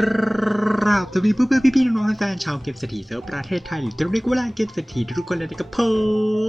กราบสวัสดีเพื่อนๆพี่ๆน้องๆแฟนชาวเกมเศรษฐีเซิร์ฟประเทศไทยหรือจะเรียกว่าร้านเกมเศรษฐีทุกคนเลยนะครับผ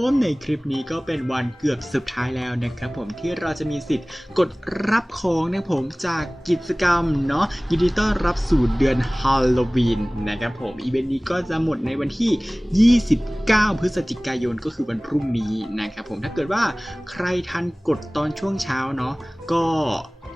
มในคลิปนี้ก็เป็นวันเกือบสุดท้ายแล้วนะครับผมที่เราจะมีสิทธิ์กดรับของนะผมจากกิจกรรมเนาะยินดีต้อนรับสู่เดือนฮาโลวีนนะครับผมอีเวนต์นี้ก็จะหมดในวันที่ 29 พฤศจิกายนก็คือวันพรุ่งนี้นะครับผมถ้าเกิดว่าใครทันกดตอนช่วงเช้าเนาะก็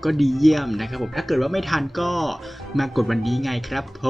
ก็ดีเยี่ยมนะครับผมถ้าเกิดว่าไม่ทันก็มากดวันนี้ไงครับผ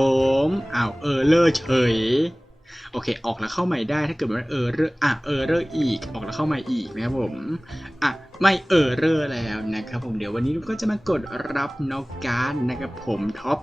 มอ้าวเออเลอร์เฉย โอเค ออกแล้วเข้าใหม่ได้ถ้าเกิดว่าเออเรออะเออเรออีก ออกแล้วเข้าใหม่อีกนะครับผมอะไม่เออเรอแล้วนะครับผมเดี๋ยววันนี้ลุงก็จะมากดรับนอกการดนะครับผมท็อป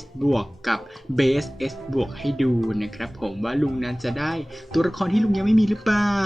S บวกกับเบส S บวกให้ดูนะครับผมว่าลุงนั้นจะได้ตัวละครที่ลุงยังไม่มีหรือเปล่า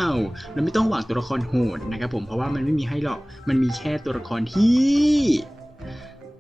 เราไม่ต้องหวังตัวละครโหดนะครับผมเพราะว่ามันไม่มีให้หรอกมันมีแค่ตัวละครที่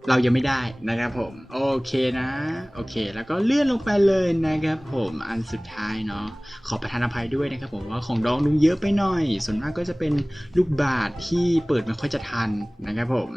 เรายังไม่ได้นะครับผมโอเคนะโอเค แล้วก็เลื่อนลงไปเลยนะครับผมอันสุดท้ายเนาะขอประทานอภัยด้วยนะครับผมว่าของดองลุงเยอะไปหน่อย ส่วนมากก็จะเป็นลูกบาทที่เปิดไม่ค่อยจะทันนะครับผม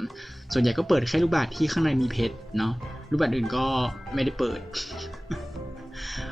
ส่วนใหญ่ก็เปิดแค่ลูกบาทที่ข้างในมีเพชรเนาะลูกบาทอื่นก็ไม่ได้เปิด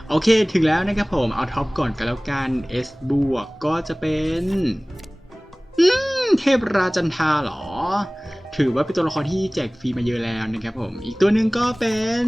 โอเคถึงแล้วนะครับผมเอาท็อปก่อนกันแล้วกัน S บวกก็จะเป็นเทพราจันทาหรอ ถือว่าเป็นตัวละครที่แจกฟรีมาเยอะแล้วนะครับผม อีกตัวหนึ่งก็เป็น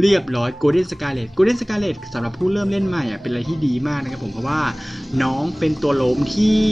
เรียบร้อย Golden Scarlet Golden Scarlet สำหรับผู้เริ่มเล่นใหม่อะเป็นอะไรที่ดีมากนะครับผมเพราะว่าน้องเป็นตัวโลมที่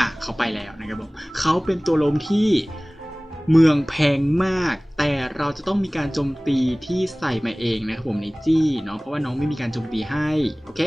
อะเขาไปแล้วนะครับผมเขาเป็นตัวโลมที่เมืองแพงมาก แต่เราจะต้องมีการโจมตีที่ใส่มาเองนะครับผมในจี้เนาะเพราะว่าน้องไม่มีการโจมตีให้ โอเค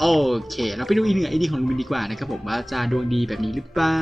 โอเค เราไปดูอีกหนึ่งไอดีของลุงบินดีกว่านะครับผมว่าจะดวงดีแบบนี้หรือเปล่า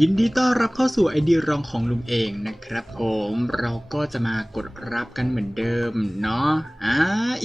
ยินดีต้อนรับเข้าสู่ไอเดียรองของลุงเองนะครับผมเราก็จะมากดรับกันเหมือนเดิมเนาะอ่า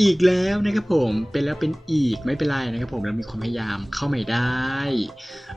อีกแล้วนะครับผมเป็นแล้วเป็นอีกไม่เป็นไรนะครับผมเรามีความพยายามเข้าไม่ได้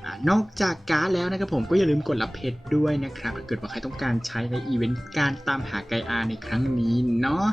อนอกจากการ์ดแล้วนะครับผมก็อย่าลืมกดรับเพชรด้วยนะครับถ้าเกิดว่าใครต้องการใช้ในอีเวนต์การตามหาไกอาในครั้งนี้เนาะ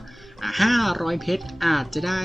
ห้าร้อยเพชรอาจจะได้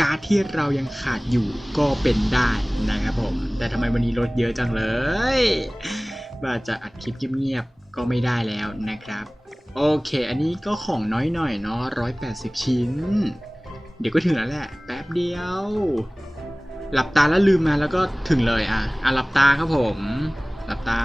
การ์ดที่เรายังขาดอยู่ก็เป็นได้นะครับผมแต่ทำไมวันนี้ลดเยอะจังเลย ว่าจะอัดคลิปเงียบๆก็ไม่ได้แล้วนะครับ โอเค อันนี้ก็ของน้อยหน่อยเนาะ180ชิ้น เดี๋ยวก็ถึงแล้วแหละ แป๊บเดียว หลับตาแล้วลืมมาแล้วก็ถึงเลยอะอะหลับตาครับผม หลับตา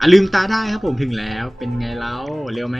อะลืมตาได้ครับผมถึงแล้ว เป็นไงเล่าเร็วไหม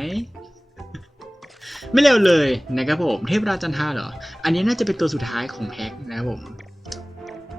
ไม่เร็วเลยนะครับผม เทพราจันทาเหรอ อันนี้น่าจะเป็นตัวสุดท้ายของแพ็คนะครับผม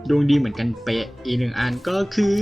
ดวงดีเหมือนกันเป๊ะอีกหนึ่งอันก็คือ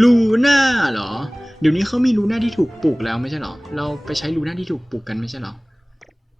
ลูน่าเหรอ เดี๋ยวนี้เขามีลูน่าที่ถูกปลูกแล้วไม่ใช่หรอ เราไปใช้ลูน่าที่ถูกปลูกกันไม่ใช่หรอ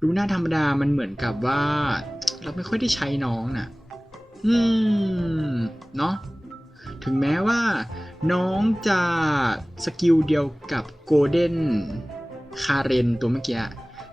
ลูน่าธรรมดามันเหมือนกับว่า เราไม่ค่อยได้ใช้น้องน่ะ อืม เนาะ ถึงแม้ว่า น้องจะสกิลเดียวกับโกลเด้นคาเรนตัวเมื่อกี้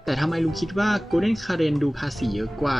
แต่ทำไมลุงคิดว่าโกลเด้นคาเรนดูภาษีเยอะกว่า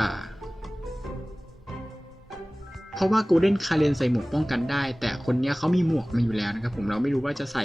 เพราะว่าโกลเด้นคาเรนใส่หมวกป้องกันได้ แต่คนนี้เขามีหมวกมาอยู่แล้วนะครับผมเราไม่รู้ว่าจะใส่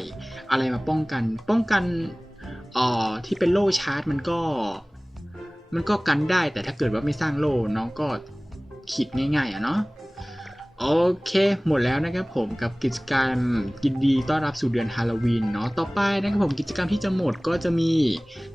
อะไรมาป้องกัน ป้องกันอ่อที่เป็นโล่ชาร์จมันก็ มันก็กันได้ แต่ถ้าเกิดว่าไม่สร้างโล่น้องก็ขีดง่ายๆอะเนาะโอเค หมดแล้วนะครับผมกับกิจกรรมยินดีต้อนรับสู่เดือนฮาโลวีนเนาะต่อไปนะครับผมกิจกรรมที่จะหมดก็จะมี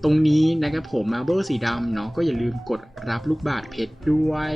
ตรงนี้นะครับผมมาเบอร์สีดำเนาะก็อย่าลืมกดรับลูกบาศก์เพชรด้วย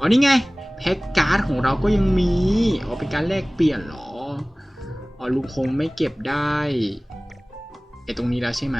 อ๋อนี่ไงแพ็กการ์ดของเราก็ยังมี อ๋อเป็นการแลกเปลี่ยนเหรอ อ๋อลุงคงไม่เก็บได้ไอตรงนี้แล้วใช่ไหม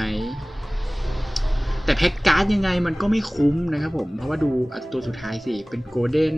แต่แพ็กการ์ดยังไงมันก็ไม่คุ้มนะครับผมเพราะว่าดูตัวสุดท้ายสิเป็นโกลเด้น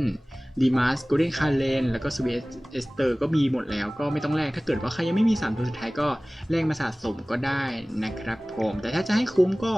ดีมาสโกลเด้นคาเลนแล้วก็สวีเอสเตอร์ก็มีหมดแล้วก็ไม่ต้องแลกถ้าเกิดว่าใครยังไม่มี 3 ตัวสุดท้ายก็แลกมาสะสมก็ได้นะครับผม แต่ถ้าจะให้คุ้มก็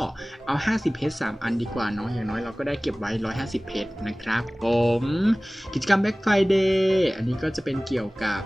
เอา 50 เพชร3อันดีกว่าเนาะอย่างน้อยเราก็ได้เก็บไว้ 150 เพชรนะครับผม กิจกรรม Black Friday อันนี้ก็จะเป็นเกี่ยวกับ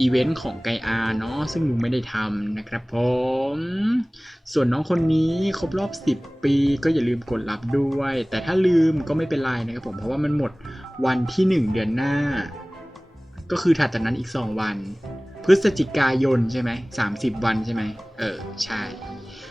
อีเวนต์ของไกอาเนาะซึ่งลุงไม่ได้ทำนะครับผม ส่วนน้องคนนี้ครบรอบ 10 ปี ก็อย่าลืมกดรับด้วย แต่ถ้าลืมก็ไม่เป็นไรนะครับผมเพราะว่ามันหมดวันที่ 1 เดือนหน้า ก็คือถัดจากนั้นอีก 2 วัน พฤศจิกายนใช่ไหม30วันใช่ไหมเออใช่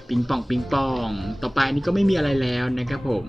ปิงปองปิงปอง ต่อไปนี้ก็ไม่มีอะไรแล้วนะครับผม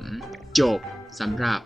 จบสำหรับ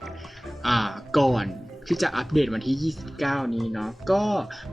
อ่าก่อน ที่จะอัปเดตวันที่ 29 นี้เนาะก็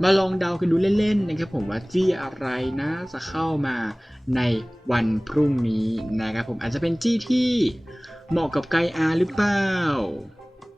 มาลองเดากันดูเล่นๆนะครับผมว่าจี้อะไรนะจะเข้ามาในวันพรุ่งนี้นะครับผมอาจจะเป็นจี้ที่เหมาะกับไกอาหรือเปล่า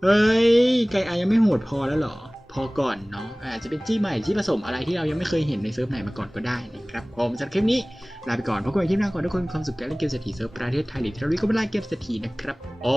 เฮ้ยไกอายังไม่โหดพอแล้วหรอ พอก่อนเนาะอาจจะเป็นจี้ใหม่ที่ผสมอะไรที่เรายังไม่เคยเห็นในเซิร์ฟไหนมาก่อนก็ได้นะครับผมสำหรับคลิปนี้ลาไปก่อนพบกันใหม่คลิปหน้าก่อนทุกคนมีความสุขการเล่นเกมเศรษฐีเซิร์ฟประเทศไทยหรือที่เราเรียกก็เป็นไลน์เกมเศรษฐีนะครับผ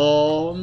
ม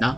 เนาะ